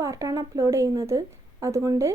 പാർട്ടാണ് അപ്ലോഡ് ചെയ്യുന്നത്. അതുകൊണ്ട്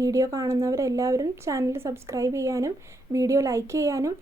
വീഡിയോ കാണുന്നവരെല്ലാവരും ചാനൽ സബ്സ്ക്രൈബ് ചെയ്യാനും വീഡിയോ ലൈക്ക് ചെയ്യാനും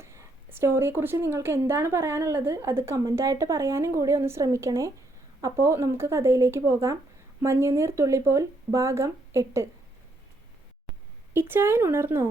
സ്റ്റോറിയെക്കുറിച്ച് നിങ്ങൾക്ക് എന്താണ് പറയാനുള്ളത് അത് കമന്റായിട്ട് പറയാനും കൂടി ഒന്ന് ശ്രമിക്കണേ. അപ്പോൾ നമുക്ക് കഥയിലേക്ക് പോകാം. മഞ്ഞുനീർ തുള്ളിപോൽ ഭാഗം എട്ട്. ഇച്ചായൻ ഉണർന്നോ?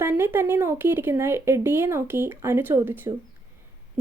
തന്നെ തന്നെ നോക്കിയിരിക്കുന്ന എഡിയെ നോക്കി അനു ചോദിച്ചു.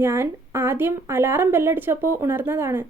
ഞാൻ ആദ്യം അലാറം ബെല്ലടിച്ചപ്പോൾ ഉണർന്നതാണ്.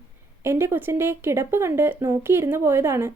എന്റെ കൊച്ചിന്റെ കിടപ്പ് കണ്ട് നോക്കിയിരുന്നു പോയതാണ്.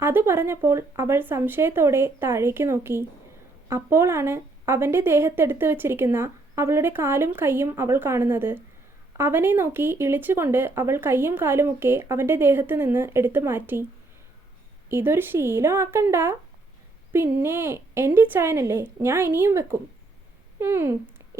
അത് പറഞ്ഞപ്പോൾ അവൾ സംശയത്തോടെ താഴേക്ക് നോക്കി. അപ്പോളാണ് അവന്റെ ദേഹത്തെടുത്ത് വച്ചിരിക്കുന്ന അവളുടെ കാലും കൈയും അവൾ കാണുന്നത്. അവനെ നോക്കി ഇളിച്ചുകൊണ്ട് അവൾ കൈയും കാലുമൊക്കെ അവന്റെ ദേഹത്ത് നിന്ന് എടുത്തു മാറ്റി. ഇതൊരു ശീലമാക്കണ്ട പിന്നെ എന്റെ ചായനല്ലേ ഞാൻ ഇനിയും വെക്കും.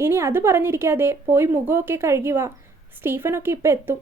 ഇനി അത് പറഞ്ഞിരിക്കാതെ പോയി മുഖമൊക്കെ കഴുകി വാ. സ്റ്റീഫനൊക്കെ ഇപ്പം എത്തും.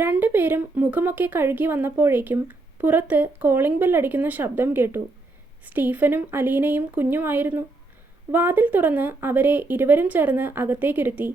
രണ്ടുപേരും മുഖമൊക്കെ കഴുകി വന്നപ്പോഴേക്കും പുറത്ത് കോളിംഗ് ബെൽ അടിക്കുന്ന ശബ്ദം കേട്ടു. സ്റ്റീഫനും അലീനയും കുഞ്ഞുമായിരുന്നു. വാതിൽ തുറന്ന് അവരെ ഇരുവരും ചേർന്ന് അകത്തേക്കിരുത്തി.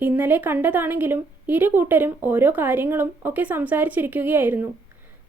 ഇന്നലെ കണ്ടതാണെങ്കിലും ഇരു കൂട്ടരും ഓരോ കാര്യങ്ങളും ഒക്കെ സംസാരിച്ചിരിക്കുകയായിരുന്നു.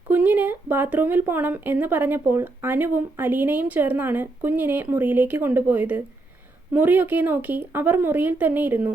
കുഞ്ഞിന് ബാത്റൂമിൽ പോണം എന്ന് പറഞ്ഞപ്പോൾ അനുവും അലീനയും ചേർന്നാണ് കുഞ്ഞിനെ മുറിയിലേക്ക് കൊണ്ടുപോയത്. മുറിയൊക്കെ നോക്കി അവർ മുറിയിൽ തന്നെ ഇരുന്നു.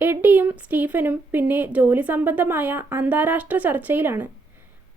എഡ്ഡിയും സ്റ്റീഫനും പിന്നെ ജോലി സംബന്ധമായ അന്താരാഷ്ട്ര ചർച്ചയിലാണ്.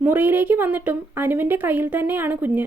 മുറിയിലേക്ക് വന്നിട്ടും അനുവിന്റെ കയ്യിൽ തന്നെയാണ് കുഞ്ഞ്.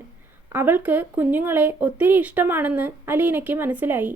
അവൾക്ക് കുഞ്ഞുങ്ങളെ ഒത്തിരി ഇഷ്ടമാണെന്ന് അലീനയ്ക്ക് മനസ്സിലായി.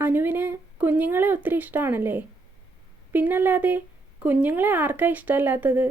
അനുവിന് കുഞ്ഞുങ്ങളെ ഒത്തിരി ഇഷ്ടമാണല്ലേ പിന്നല്ലാതെ കുഞ്ഞുങ്ങളെ ആർക്കാ ഇഷ്ടമല്ലാത്തത്?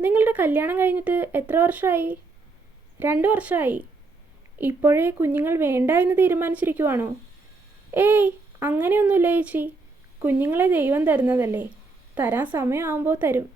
നിങ്ങളുടെ കല്യാണം കഴിഞ്ഞിട്ട് എത്ര വർഷമായി? രണ്ട് വർഷമായി. ഇപ്പോഴേ കുഞ്ഞുങ്ങൾ വേണ്ട എന്ന് തീരുമാനിച്ചിരിക്കുവാണോ? ഏയ് അങ്ങനെയൊന്നുമില്ല ചേച്ചി. കുഞ്ഞുങ്ങളെ ദൈവം തരുന്നതല്ലേ. തരാൻ സമയമാകുമ്പോൾ തരും.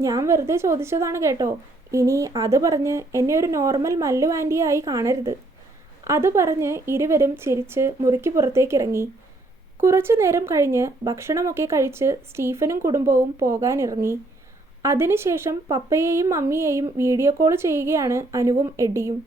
ഞാൻ വെറുതെ ചോദിച്ചതാണ് കേട്ടോ. ഇനി അത് പറഞ്ഞ് എന്നെ ഒരു നോർമൽ മല്ലുവാൻഡിയായി കാണരുത്. അത് പറഞ്ഞ് ഇരുവരും ചിരിച്ച് മുറിക്ക് പുറത്തേക്കിറങ്ങി. കുറച്ചു നേരം കഴിഞ്ഞ് ഭക്ഷണമൊക്കെ കഴിച്ച് സ്റ്റീഫനും കുടുംബവും പോകാനിറങ്ങി. അതിനുശേഷം പപ്പയെയും മമ്മിയെയും വീഡിയോ കോൾ ചെയ്യുകയാണ് അനുവും എഡിയും.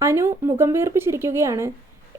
അനു മുഖം വീർപ്പിച്ചിരിക്കുകയാണ്.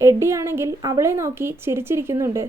എഡ്ഡിയാണെങ്കിൽ അവളെ നോക്കി ചിരിച്ചിരിക്കുന്നുണ്ട്.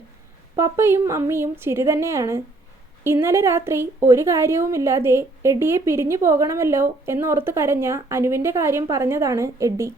പപ്പയും അമ്മിയും ചിരി തന്നെയാണ്. ഇന്നലെ രാത്രി ഒരു കാര്യവുമില്ലാതെ എഡ്ഡിയെ പിരിഞ്ഞു പോകണമല്ലോ എന്നോർത്ത് കരഞ്ഞ അനുവിന്റെ കാര്യം പറഞ്ഞതാണ് എഡ്ഡി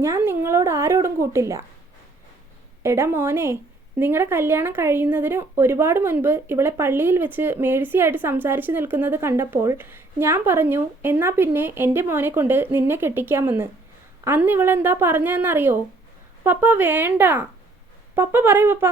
ഞാൻ നിങ്ങളോട് ആരോടും കൂട്ടില്ല. എടാ മോനെ നിങ്ങളുടെ കല്യാണം കഴിയുന്നതിന് ഒരുപാട് മുൻപ് ഇവളെ പള്ളിയിൽ വെച്ച് മേഴ്സിയായിട്ട് സംസാരിച്ചു നിൽക്കുന്നത് കണ്ടപ്പോൾ ഞാൻ പറഞ്ഞു എന്നാ പിന്നെ എന്റെ മോനെ കൊണ്ട് നിന്നെ കെട്ടിക്കാമെന്ന്. അന്ന് ഇവളെന്താ പറഞ്ഞതെന്നറിയോ? പപ്പ വേണ്ട. പപ്പ പറയൂ പപ്പ.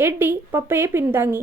എഡി പപ്പയെ പിന്താങ്ങി.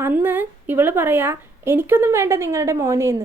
അന്ന് ഇവൾ പറയാ എനിക്കൊന്നും വേണ്ട നിങ്ങളുടെ മോനെ എന്ന്.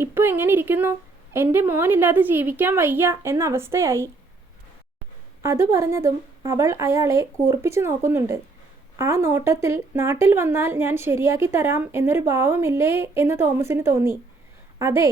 ഇപ്പോൾ എങ്ങനെ ഇരിക്കുന്നു? എന്റെ മോനില്ലാതെ ജീവിക്കാൻ വയ്യ എന്ന അവസ്ഥയായി. അത് പറഞ്ഞതും അവൾ അയാളെ കൂർപ്പിച്ചു നോക്കുന്നുണ്ട്. ആ നോട്ടത്തിൽ നാട്ടിൽ വന്നാൽ ഞാൻ ശരിയാക്കി തരാം എന്നൊരു ഭാവമില്ലേ എന്ന് തോമസിന് തോന്നി. അതെ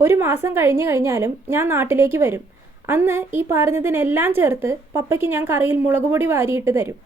ഒരു മാസം കഴിഞ്ഞു കഴിഞ്ഞാലും ഞാൻ നാട്ടിലേക്ക് വരും. അന്ന് ഈ പറഞ്ഞതിനെല്ലാം ചേർത്ത് പപ്പയ്ക്ക് ഞാൻ കറിയിൽ മുളക് പൊടി വാരിയിട്ട് തരും.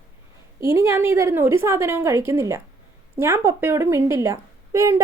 ഇനി ഞാൻ നീ തരുന്ന ഒരു സാധനവും കഴിക്കുന്നില്ല. ഞാൻ പപ്പയോട് മിണ്ടില്ല. വേണ്ട.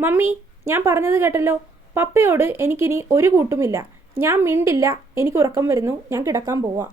മമ്മി ഞാൻ പറഞ്ഞത് കേട്ടല്ലോ. പപ്പയോട് എനിക്കിനി ഒരു കൂട്ടുമില്ല. ഞാൻ മിണ്ടില്ല. എനിക്ക് ഉറക്കം വരുന്നു. ഞാൻ കിടക്കാൻ പോവാ.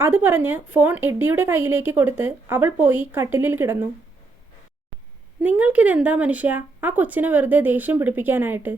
അത് പറഞ്ഞ് ഫോൺ എഡ്ഡിയുടെ കയ്യിലേക്ക് കൊടുത്ത് അവൾ പോയി കട്ടിലിൽ കിടന്നു. നിങ്ങൾക്കിതെന്താ മനുഷ്യ? ആ കൊച്ചിനെ വെറുതെ ദേഷ്യം പിടിപ്പിക്കാനായിട്ട്.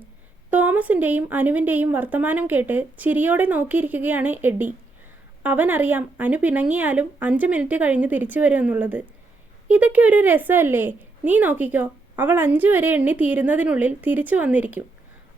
തോമസിന്റെയും അനുവിന്റെയും വർത്തമാനം കേട്ട് ചിരിയോടെ നോക്കിയിരിക്കുകയാണ് എഡി അവനറിയാം അനു പിണങ്ങിയാലും അഞ്ച് മിനിറ്റ് കഴിഞ്ഞ് തിരിച്ചു വരുമെന്നുള്ളത് ഇതൊക്കെ ഒരു രസമല്ലേ? നീ നോക്കിക്കോ അവൾ അഞ്ചു വരെ എണ്ണി തീരുന്നതിനുള്ളിൽ തിരിച്ചു വന്നിരിക്കും.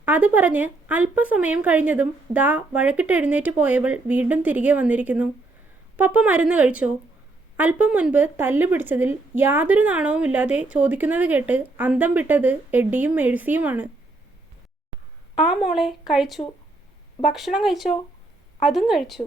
അത് പറഞ്ഞ് അല്പസമയം കഴിഞ്ഞതും ദാ വഴക്കിട്ട് എഴുന്നേറ്റ് പോയവൾ വീണ്ടും തിരികെ വന്നിരിക്കുന്നു. പപ്പ മരുന്ന് കഴിച്ചോ? അല്പം മുൻപ് തല്ലു പിടിച്ചതിൽ യാതൊരു നാണവുമില്ലാതെ ചോദിക്കുന്നത് കേട്ട് അന്തം വിട്ടത് എഡ്ഡിയും മേഴ്സിയുമാണ്. ആ മോളെ കഴിച്ചു. ഭക്ഷണം കഴിച്ചോ? അതും കഴിച്ചു.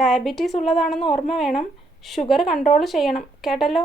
ഡയബറ്റീസ് ഉള്ളതാണെന്ന് ഓർമ്മ വേണം. ഷുഗർ കൺട്രോൾ ചെയ്യണം കേട്ടല്ലോ?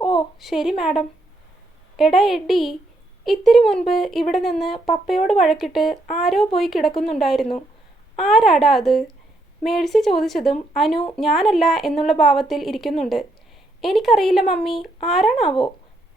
ഓ ശരി മാഡം. എടാ എഡി ഇത്തിരി മുൻപ് ഇവിടെ നിന്ന് പപ്പയോട് വഴക്കിട്ട് ആരോ പോയി കിടക്കുന്നുണ്ടായിരുന്നു. ആരാടാ അത്? മേഴ്സി ചോദിച്ചതും അനു ഞാനല്ല എന്നുള്ള ഭാവത്തിൽ ഇരിക്കുന്നുണ്ട്. എനിക്കറിയില്ല മമ്മി ആരാണാവോ?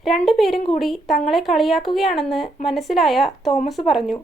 രണ്ടുപേരും കൂടി തങ്ങളെ കളിയാക്കുകയാണെന്ന് മനസ്സിലായ തോമസ് പറഞ്ഞു.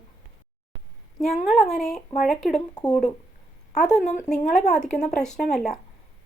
ഞങ്ങളങ്ങനെ വഴക്കിടും കൂടും. അതൊന്നും നിങ്ങളെ ബാധിക്കുന്ന പ്രശ്നമല്ല.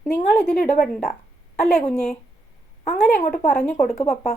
നിങ്ങൾ ഇതിൽ ഇടപെടണ്ട. അല്ലേ കുഞ്ഞേ? അങ്ങനെ അങ്ങോട്ട് പറഞ്ഞു കൊടുക്ക് പപ്പ.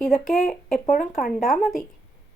ഇതൊക്കെ എപ്പോഴും കണ്ടാ മതി.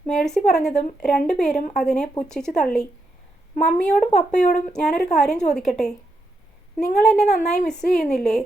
മേഴ്സി പറഞ്ഞതും രണ്ടുപേരും അതിനെ പുച്ഛിച്ചു തള്ളി. മമ്മിയോടും പപ്പയോടും ഞാനൊരു കാര്യം ചോദിക്കട്ടെ? നിങ്ങൾ എന്നെ നന്നായി മിസ് ചെയ്യുന്നില്ലേ?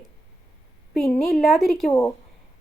പിന്നെ ഇല്ലാതിരിക്കുവോ?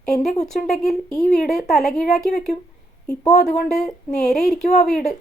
എന്റെ കൊച്ചുണ്ടെങ്കിൽ ഈ വീട് തലകീഴാക്കി വെക്കും. ഇപ്പോൾ അതുകൊണ്ട് നേരെ ഇരിക്കുവാ വീട്.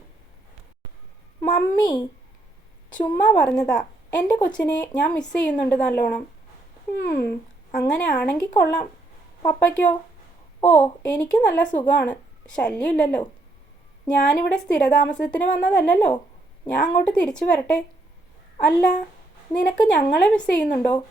മമ്മി ചുമ്മാ പറഞ്ഞതാ. എന്റെ കൊച്ചിനെ ഞാൻ മിസ് ചെയ്യുന്നുണ്ട് നല്ലോണം. അങ്ങനെ ആണെങ്കിൽ കൊള്ളാം. പപ്പയ്ക്കോ? ഓ എനിക്ക് നല്ല സുഖമാണ്. ശല്യമില്ലല്ലോ. ഞാനിവിടെ സ്ഥിരതാമസത്തിന് വന്നതല്ലല്ലോ. ഞാൻ അങ്ങോട്ട് തിരിച്ചു വരട്ടെ. അല്ല നിനക്ക് ഞങ്ങളെ മിസ് ചെയ്യുന്നുണ്ടോ?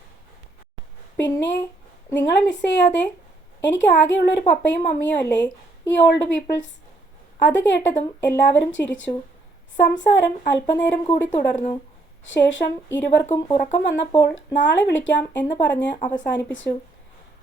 പിന്നെ നിങ്ങളെ മിസ് ചെയ്യാതെ എനിക്ക് ആകെയുള്ളൊരു പപ്പയും മമ്മിയും അല്ലേ? ഈ ഓൾഡ് പീപ്പിൾസ് അത് കേട്ടതും എല്ലാവരും ചിരിച്ചു. സംസാരം അല്പനേരം കൂടി തുടർന്നു. ശേഷം ഇരുവർക്കും ഉറക്കം വന്നപ്പോൾ നാളെ വിളിക്കാം എന്ന് പറഞ്ഞ് അവസാനിപ്പിച്ചു.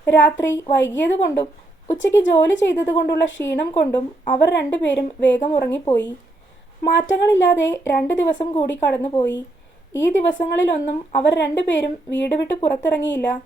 രാത്രി വൈകിയതുകൊണ്ടും ഉച്ചയ്ക്ക് ജോലി ചെയ്തതുകൊണ്ടുള്ള ക്ഷീണം കൊണ്ടും അവർ രണ്ടുപേരും വേഗം ഉറങ്ങിപ്പോയി. മാറ്റങ്ങളില്ലാതെ രണ്ട് ദിവസം കൂടി കടന്നുപോയി. ഈ ദിവസങ്ങളിലൊന്നും അവർ രണ്ടുപേരും വീട് വിട്ട് പുറത്തിറങ്ങിയില്ല.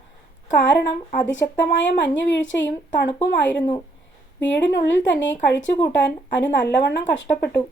കാരണം അതിശക്തമായ മഞ്ഞ് വീഴ്ചയും തണുപ്പുമായിരുന്നു. വീടിനുള്ളിൽ തന്നെ കഴിച്ചുകൂട്ടാൻ അനു നല്ലവണ്ണം കഷ്ടപ്പെട്ടു.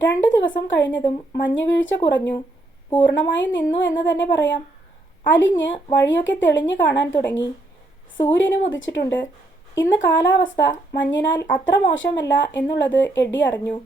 രണ്ടു ദിവസം കഴിഞ്ഞതും മഞ്ഞുവീഴ്ച കുറഞ്ഞു. പൂർണമായും നിന്നു എന്ന് തന്നെ പറയാം. അലിഞ്ഞ് വഴിയൊക്കെ തെളിഞ്ഞു കാണാൻ തുടങ്ങി. സൂര്യനും ഉദിച്ചിട്ടുണ്ട്. ഇന്ന് കാലാവസ്ഥ മഞ്ഞിനാൽ അത്ര മോശമല്ല എന്നുള്ളത് എഡ്ഡി അറിഞ്ഞു.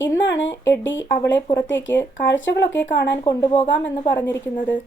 ഇന്നാണ് എഡ്ഡി അവളെ പുറത്തേക്ക് കാഴ്ചകളൊക്കെ കാണാൻ കൊണ്ടുപോകാമെന്ന് പറഞ്ഞിരിക്കുന്നത്.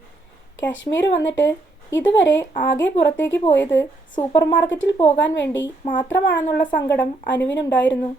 കാശ്മീർ വന്നിട്ട് ഇതുവരെ ആകെ പുറത്തേക്ക് പോയത് സൂപ്പർ മാർക്കറ്റിൽ പോകാൻ വേണ്ടി മാത്രമാണെന്നുള്ള സങ്കടം അനുവിനുണ്ടായിരുന്നു.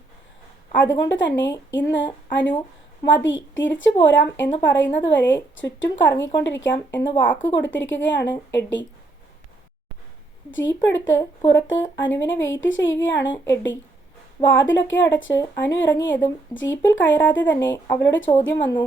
അതുകൊണ്ട് തന്നെ ഇന്ന് അനു മതി തിരിച്ചു പോരാം എന്ന് പറയുന്നതുവരെ ചുറ്റും കറങ്ങിക്കൊണ്ടിരിക്കാം എന്ന് വാക്ക് കൊടുത്തിരിക്കുകയാണ് എഡ്ഡി. ജീപ്പ് എടുത്ത് പുറത്ത് അനുവിനെ വെയിറ്റ് ചെയ്യുകയാണ് എഡ്ഡി. വാതിലൊക്കെ അടച്ച് അനു ഇറങ്ങിയതും ജീപ്പിൽ കയറാതെ തന്നെ അവളുടെ ചോദ്യം വന്നു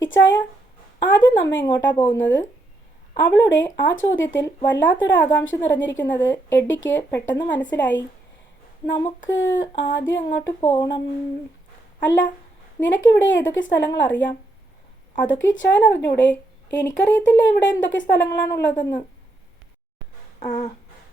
ഇച്ചായ ആദ്യം നമ്മ എങ്ങോട്ടാ പോകുന്നത്? അവളുടെ ആ ചോദ്യത്തിൽ വല്ലാത്തൊരു ആകാംക്ഷ നിറഞ്ഞിരിക്കുന്നത് എഡ്ഡിക്ക് പെട്ടെന്ന് മനസ്സിലായി. നമുക്ക് ആദ്യം അങ്ങോട്ട് പോകണം അല്ല നിനക്കിവിടെ ഏതൊക്കെ സ്ഥലങ്ങൾ അറിയാം? അതൊക്കെ ഇച്ഛാൻ അറിഞ്ഞൂടെ. എനിക്കറിയത്തില്ല ഇവിടെ എന്തൊക്കെ സ്ഥലങ്ങളാണുള്ളതെന്ന്. ആ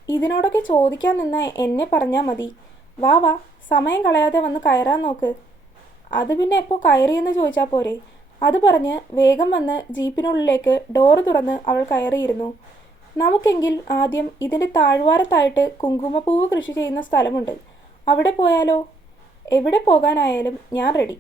ഇതിനോടൊക്കെ ചോദിക്കാൻ നിന്ന എന്നെ പറഞ്ഞാൽ മതി. വാ വാ സമയം കളയാതെ വന്ന് കയറാൻ നോക്ക്. അത് പിന്നെ എപ്പോൾ കയറിയെന്ന് ചോദിച്ചാൽ പോരെ. അത് പറഞ്ഞ് വേഗം വന്ന് ജീപ്പിനുള്ളിലേക്ക് ഡോറ് തുറന്ന് അവൾ കയറിയിരുന്നു. നമുക്കെങ്കിൽ ആദ്യം ഇതിന്റെ താഴ്വാരത്തായിട്ട് കുങ്കുമപ്പൂവ് കൃഷി ചെയ്യുന്ന സ്ഥലമുണ്ട്. അവിടെ പോയാലോ? എവിടെ പോകാനായാലും ഞാൻ റെഡി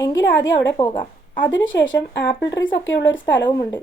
എങ്കിൽ ആദ്യം അവിടെ പോകാം. അതിനുശേഷം ആപ്പിൾ ട്രീസ് ഒക്കെയുള്ള ഒരു സ്ഥലവുമുണ്ട്.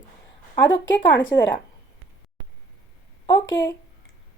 അതൊക്കെ കാണിച്ചു തരാം. ഓക്കെ.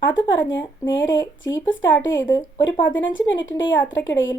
അത് പറഞ്ഞ് നേരെ ജീപ്പ് സ്റ്റാർട്ട് ചെയ്ത് ഒരു പതിനഞ്ച് മിനിറ്റിന്റെ യാത്രക്കിടയിൽ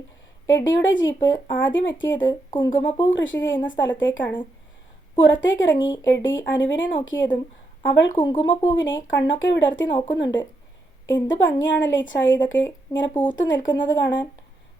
എഡ്ഡിയുടെ ജീപ്പ് ആദ്യം എത്തിയത് കുങ്കുമപ്പൂ കൃഷി ചെയ്യുന്ന സ്ഥലത്തേക്കാണ്. പുറത്തേക്കിറങ്ങി എഡ്ഡി അനുവിനെ നോക്കിയതും അവൾ കുങ്കുമപ്പൂവിനെ കണ്ണൊക്കെ വിടർത്തി നോക്കുന്നുണ്ട്. എന്ത് ഭംഗിയാണല്ലേ ഇച്ചായ ഇതൊക്കെ ഇങ്ങനെ പൂത്തു നിൽക്കുന്നത് കാണാൻ?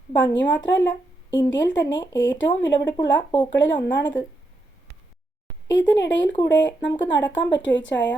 ഭംഗി മാത്രമല്ല ഇന്ത്യയിൽ തന്നെ ഏറ്റവും വിലപിടിപ്പുള്ള പൂക്കളിൽ ഒന്നാണിത്. ഇതിനിടയിൽ കൂടെ നമുക്ക് നടക്കാൻ പറ്റുമോ ഇച്ചായ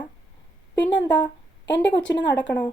പിന്നെന്താ എന്റെ കൊച്ചിന് നടക്കണോ?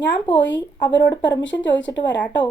ഞാൻ പോയി അവരോട് പെർമിഷൻ ചോദിച്ചിട്ട് വരാട്ടോ.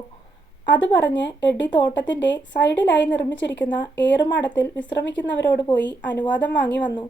അത് പറഞ്ഞ് എഡ്ഡി തോട്ടത്തിന്റെ സൈഡിലായി നിർമ്മിച്ചിരിക്കുന്ന ഏറുമാടത്തിൽ വിശ്രമിക്കുന്നവരോട് പോയി അനുവാദം വാങ്ങി വന്നു.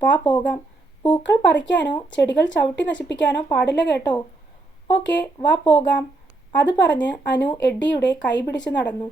വാ പോകാം. പൂക്കൾ പറിക്കാനോ ചെടികൾ ചവിട്ടി നശിപ്പിക്കാനോ പാടില്ല കേട്ടോ. ഓക്കെ വാ പോകാം. അത് പറഞ്ഞ് അനു എഡ്ഡിയുടെ കൈ പിടിച്ചു നടന്നു.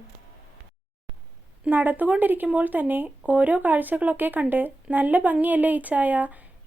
നടത്തുകൊണ്ടിരിക്കുമ്പോൾ തന്നെ ഓരോ കാഴ്ചകളൊക്കെ കണ്ട് നല്ല ഭംഗിയല്ലേ ചായ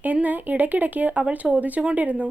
എന്ന് ഇടയ്ക്കിടയ്ക്ക് അവൾ ചോദിച്ചുകൊണ്ടിരുന്നു.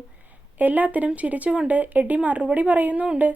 എല്ലാത്തിനും ചിരിച്ചുകൊണ്ട് എഡ്ഡി മറുപടി പറയുന്നുമുണ്ട്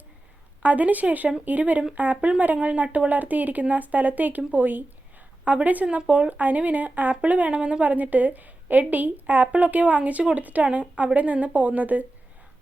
അതിനുശേഷം ഇരുവരും ആപ്പിൾ മരങ്ങൾ നട്ടുവളർത്തിയിരിക്കുന്ന സ്ഥലത്തേക്കും പോയി. അവിടെ ചെന്നപ്പോൾ അനുവിന് ആപ്പിൾ വേണമെന്ന് പറഞ്ഞിട്ട് എഡ്ഡി ആപ്പിളൊക്കെ വാങ്ങിച്ചു കൊടുത്തിട്ടാണ് അവിടെ നിന്ന് പോകുന്നത്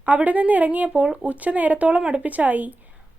അവിടെ നിന്ന് ഇറങ്ങിയപ്പോൾ ഉച്ച നേരത്തോളം അടുപ്പിച്ചായി.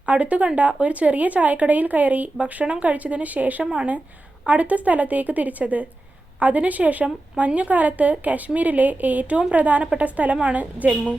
അടുത്തു കണ്ട ഒരു ചെറിയ ചായക്കടയിൽ കയറി ഭക്ഷണം കഴിച്ചതിന് ശേഷമാണ് അടുത്ത സ്ഥലത്തേക്ക് തിരിച്ചത്. അതിനുശേഷം മഞ്ഞുകാലത്ത് കാശ്മീരിലെ ഏറ്റവും പ്രധാനപ്പെട്ട സ്ഥലമാണ് ജമ്മു.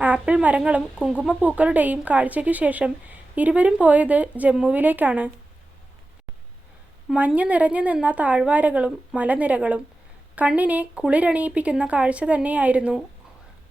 ആപ്പിൾ മരങ്ങളും കുങ്കുമപ്പൂക്കളുടെയും കാഴ്ചയ്ക്ക് ശേഷം ഇരുവരും പോയത് ജമ്മുവിലേക്കാണ്. മഞ്ഞ് നിറഞ്ഞു നിന്ന താഴ്വാരകളും മലനിരകളും കണ്ണിനെ കുളിരണിയിപ്പിക്കുന്ന കാഴ്ച തന്നെയായിരുന്നു.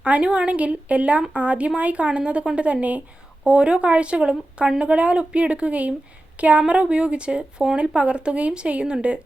അനുവാണെങ്കിൽ എല്ലാം ആദ്യമായി കാണുന്നത് കൊണ്ട് തന്നെ ഓരോ കാഴ്ചകളും കണ്ണുകളാൽ ഒപ്പിയെടുക്കുകയും ക്യാമറ ഉപയോഗിച്ച് ഫോണിൽ പകർത്തുകയും ചെയ്യുന്നുണ്ട്.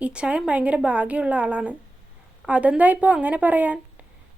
ഇച്ചായം ഭയങ്കര ഭാഗ്യമുള്ള ആളാണ്. അതെന്താ ഇപ്പോൾ അങ്ങനെ പറയാൻ?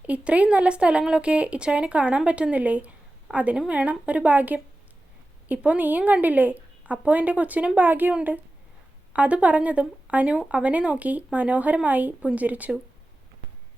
ഇത്രയും നല്ല സ്ഥലങ്ങളൊക്കെ ഇച്ചായന് കാണാൻ പറ്റുന്നില്ലേ? അതിനും വേണം ഒരു ഭാഗ്യം. ഇപ്പോൾ നീയും കണ്ടില്ലേ? അപ്പോൾ എന്റെ കൊച്ചിനും ഭാഗ്യമുണ്ട്. അത് പറഞ്ഞതും അനു അവനെ നോക്കി മനോഹരമായി പുഞ്ചിരിച്ചു.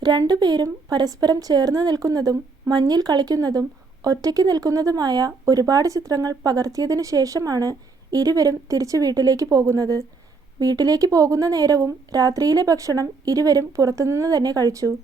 രണ്ടുപേരും പരസ്പരം ചേർന്ന് നിൽക്കുന്നതും മഞ്ഞിൽ കളിക്കുന്നതും ഒറ്റയ്ക്ക് നിൽക്കുന്നതുമായ ഒരുപാട് ചിത്രങ്ങൾ പകർത്തിയതിനു ശേഷമാണ് ഇരുവരും തിരിച്ചു വീട്ടിലേക്ക് പോകുന്നത്. വീട്ടിലേക്ക് പോകുന്ന നേരവും രാത്രിയിലെ ഭക്ഷണം ഇരുവരും പുറത്തുനിന്ന് തന്നെ കഴിച്ചു.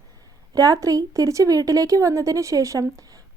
രാത്രി തിരിച്ച് വീട്ടിലേക്ക് വന്നതിന് ശേഷം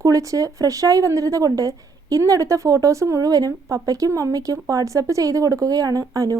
കുളിച്ച് ഫ്രഷായി വന്നിരുന്നുകൊണ്ട് ഇന്നെടുത്ത ഫോട്ടോസ് മുഴുവനും പപ്പയ്ക്കും മമ്മിക്കും വാട്സപ്പ് ചെയ്തു കൊടുക്കുകയാണ് അനു.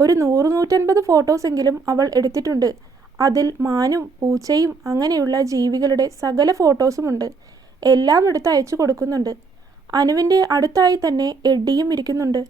ഒരു നൂറ് നൂറ്റൻപത് ഫോട്ടോസെങ്കിലും അവൾ എടുത്തിട്ടുണ്ട്. അതിൽ മാനും പൂച്ചയും അങ്ങനെയുള്ള ജീവികളുടെ സകല ഫോട്ടോസുമുണ്ട് എല്ലാം എടുത്ത് അയച്ചു കൊടുക്കുന്നുണ്ട്. അനുവിന്റെ അടുത്തായി തന്നെ എഡ്ഡിയും ഇരിക്കുന്നുണ്ട്.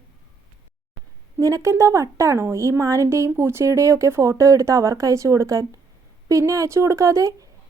നിനക്കെന്താ വട്ടാണോ ഈ മാനിന്റെയും പൂച്ചയുടെയും ഒക്കെ ഫോട്ടോ എടുത്ത് അവർക്ക് അയച്ചു കൊടുക്കാൻ? പിന്നെ അയച്ചു കൊടുക്കാതെ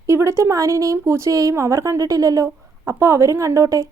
ഇവിടുത്തെ മാനിനെയും പൂച്ചയെയും അവർ കണ്ടിട്ടില്ലല്ലോ. അപ്പോൾ അവരും കണ്ടോട്ടെ.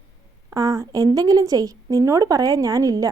ആ എന്തെങ്കിലും ചെയ് നിന്നോട് പറയാൻ ഞാനില്ല.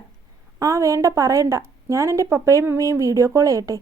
ആ വേണ്ട പറയണ്ട. ഞാൻ എന്റെ പപ്പയും അമ്മയും വീഡിയോ കോൾ ചെയ്യട്ടെ.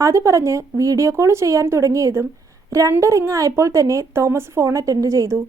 അത് പറഞ്ഞ് വീഡിയോ കോൾ ചെയ്യാൻ തുടങ്ങിയതും രണ്ട് റിങ് ആയപ്പോൾ തന്നെ തോമസ് ഫോൺ അറ്റൻഡ് ചെയ്തു.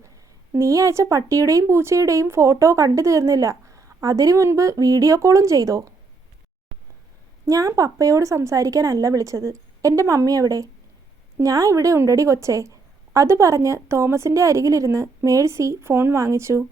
നീ അയച്ച പട്ടിയുടെയും പൂച്ചയുടെയും ഫോട്ടോ കണ്ടു തീർന്നില്ല. അതിനു മുൻപ് വീഡിയോ കോളും ചെയ്തോ? ഞാൻ പപ്പയോട് സംസാരിക്കാനല്ല വിളിച്ചത്. എന്റെ മമ്മി എവിടെ? ഞാൻ ഇവിടെ ഉണ്ടടി കൊച്ചേ. അത് പറഞ്ഞ് തോമസിന്റെ അരികിലിരുന്ന് മേഴ്സി ഫോൺ വാങ്ങിച്ചു.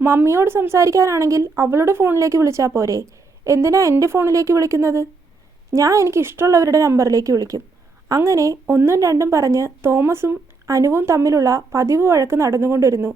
മമ്മിയോട് സംസാരിക്കാനാണെങ്കിൽ അവളുടെ ഫോണിലേക്ക് വിളിച്ചാൽ പോരെ. എന്തിനാ എന്റെ ഫോണിലേക്ക് വിളിക്കുന്നത്? ഞാൻ എനിക്ക് ഇഷ്ടമുള്ളവരുടെ നമ്പറിലേക്ക് വിളിക്കും. അങ്ങനെ ഒന്നും രണ്ടും പറഞ്ഞ് തോമസും അനുവും തമ്മിലുള്ള പതിവ് വഴക്ക് നടന്നുകൊണ്ടിരുന്നു.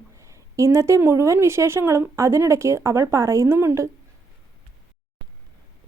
ഇന്നത്തെ മുഴുവൻ വിശേഷങ്ങളും അതിനിടയ്ക്ക് അവൾ പറയുന്നുമുണ്ട്.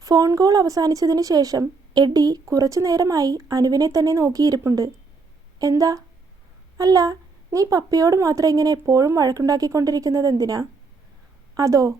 ഫോൺ കോൾ അവസാനിച്ചതിന് ശേഷം എഡി കുറച്ചു നേരമായി അനുവിനെ തന്നെ നോക്കിയിരിപ്പുണ്ട്. എന്താ? അല്ല നീ പപ്പയോട് മാത്രം ഇങ്ങനെ എപ്പോഴും വഴക്കുണ്ടാക്കിക്കൊണ്ടിരിക്കുന്നത് എന്തിനാ അതോ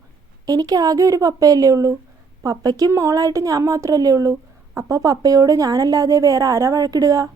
എനിക്ക് ആകെ ഒരു പപ്പയല്ലേ ഉള്ളൂ. പപ്പയ്ക്കും മോളായിട്ട് ഞാൻ മാത്രമല്ലേ ഉള്ളൂ. അപ്പോൾ പപ്പയോട് ഞാനല്ലാതെ വേറെ ആരാ വഴക്കിടുക?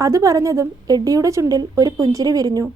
അത് പറഞ്ഞതും എഡ്ഡിയുടെ ചുണ്ടിൽ ഒരു പുഞ്ചിരി വിരിഞ്ഞു.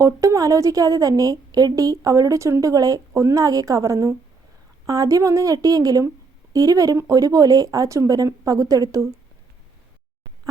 ഒട്ടും ആലോചിക്കാതെ തന്നെ എഡ്ഡി അവളുടെ ചുണ്ടുകളെ ഒന്നാകെ കവർന്നു. ആദ്യമൊന്ന് ഞെട്ടിയെങ്കിലും ഇരുവരും ഒരുപോലെ ആ ചുംബനം പകുത്തെടുത്തു.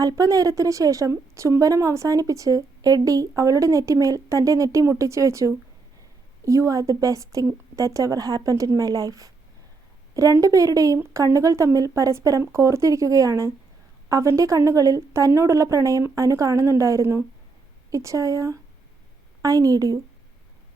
അല്പനേരത്തിനു ശേഷം ചുംബനം അവസാനിപ്പിച്ച് എഡ്ഡി അവളുടെ നെറ്റിമേൽ തന്റെ നെറ്റി മുട്ടിച്ചു വെച്ചു. You are the best thing that ever happened in my life രണ്ടുപേരുടെയും കണ്ണുകൾ തമ്മിൽ പരസ്പരം കോർത്തിരിക്കുകയാണ്. അവന്റെ കണ്ണുകളിൽ തന്നോടുള്ള പ്രണയം അനു കാണുന്നുണ്ടായിരുന്നു. ഇച്ഛായ ഐ നീഡ് യു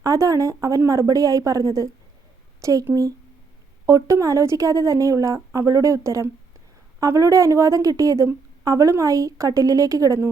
അതാണ് അവൻ മറുപടിയായി പറഞ്ഞത്. ടേക്ക് മീ ഒട്ടും ആലോചിക്കാതെ തന്നെയുള്ള അവളുടെ ഉത്തരം. അവളുടെ അനുവാദം കിട്ടിയതും അവളുമായി കട്ടിലിലേക്ക് കിടന്നു.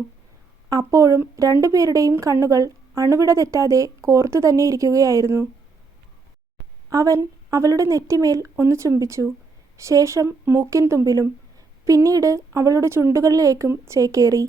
അപ്പോഴും രണ്ടുപേരുടെയും കണ്ണുകൾ അണുവിട തെറ്റാതെ കോർത്തു തന്നെ ഇരിക്കുകയായിരുന്നു. അവൻ അവളുടെ നെറ്റിമേൽ ഒന്ന് ചുംബിച്ചു. ശേഷം മൂക്കിൻ തുമ്പിലും പിന്നീട് അവളുടെ ചുണ്ടുകളിലേക്കും ചേക്കേറി.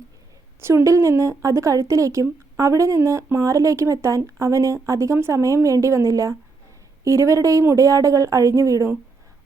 ചുണ്ടിൽ നിന്ന് അത് കഴുത്തിലേക്കും അവിടെ നിന്ന് മാറിലേക്കും എത്താൻ അവന് അധികം സമയം വേണ്ടി വന്നില്ല. ഇരുവരുടെയും ഉടയാടകൾ അഴിഞ്ഞു വീണു.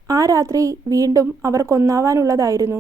ആ രാത്രി വീണ്ടും അവർ അവർക്കൊന്നാവാനുള്ളതായിരുന്നു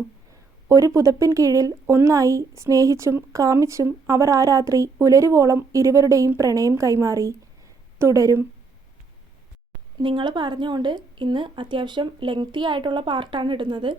ഒരു പുതപ്പിൻ കീഴിൽ ഒന്നായി സ്നേഹിച്ചും കാമിച്ചും അവർ ആ രാത്രി പുലരുവോളം ഇരുവരുടെയും പ്രണയം കൈമാറി. തുടരും. നിങ്ങൾ പറഞ്ഞുകൊണ്ട് ഇന്ന് അത്യാവശ്യം ലെങ്തി ആയിട്ടുള്ള പാർട്ടാണ് ഇടുന്നത്.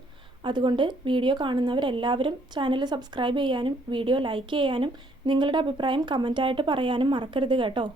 അതുകൊണ്ട് വീഡിയോ കാണുന്നവരെല്ലാവരും ചാനൽ സബ്സ്ക്രൈബ് ചെയ്യാനും വീഡിയോ ലൈക്ക് ചെയ്യാനും നിങ്ങളുടെ അഭിപ്രായം കമന്റായിട്ട് പറയാനും മറക്കരുത് കേട്ടോ.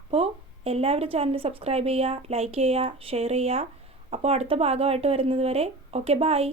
അപ്പോൾ എല്ലാവരും ചാനൽ സബ്സ്ക്രൈബ് ചെയ്യുക ലൈക്ക് ചെയ്യുക ഷെയർ ചെയ്യുക. അപ്പോൾ അടുത്ത ഭാഗമായിട്ട് വരുന്നത് വരെ ഓക്കെ ബായ്